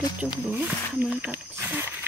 끝쪽으로 감을 까봅시다.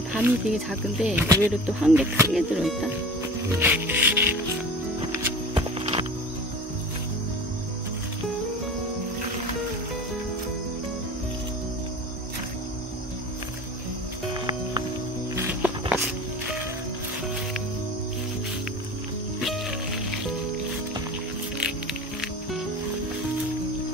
밤이 되게 작은데 의외로 또 한 개 크게 들어있다.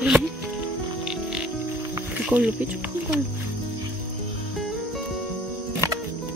그러네. 그걸로 삐죽한 걸.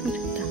어, 됐다.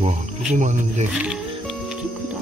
와, 조그마한데. 좀 크다.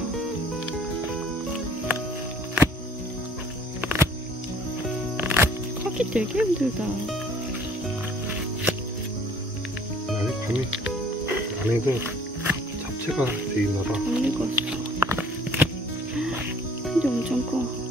하기 되게 힘들다. 안에 밤이, 안에도 잡채가 돼 있나봐. 안 익었어. 근데 엄청 커.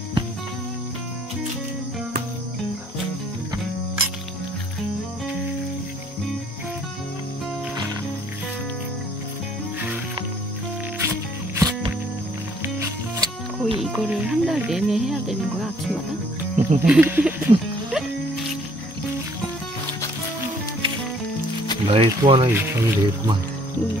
거의 이거를 한 달 내내 해야 되는 거야, 아침마다? 나의 또 하나의 일상이 되겠구만. 응.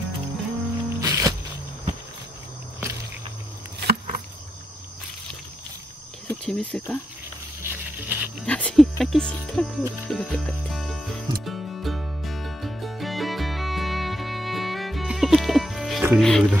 계속 재밌을까? 나중에 하기 싫다고 이거 똑같아. 그리고 여기다.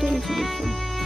하나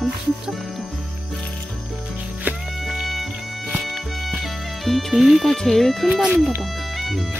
아, 진짜 크다. 이 종류가 제일 큰 밤인가 봐. 음.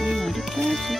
음, 알을 꺼야지.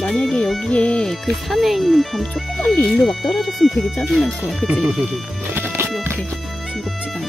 만약에 여기에 그 산에 있는 밤 조그만 게 일로 막 떨어졌으면 되게 짜증날 거야. 그치? 이렇게 즐겁지가 않았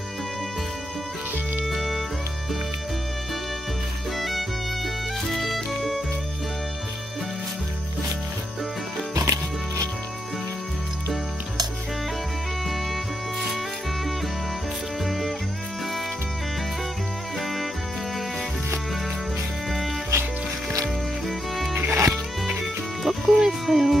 거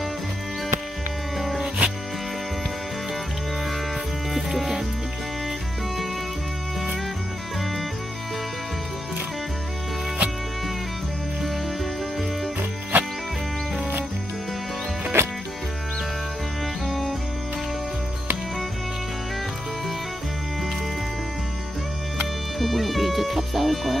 그리고 여기 이제 탑 쌓을 거야.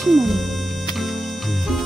어제보다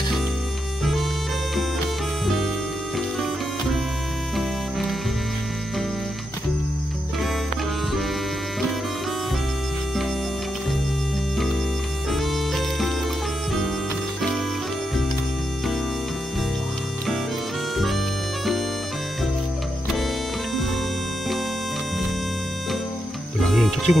거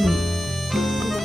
응.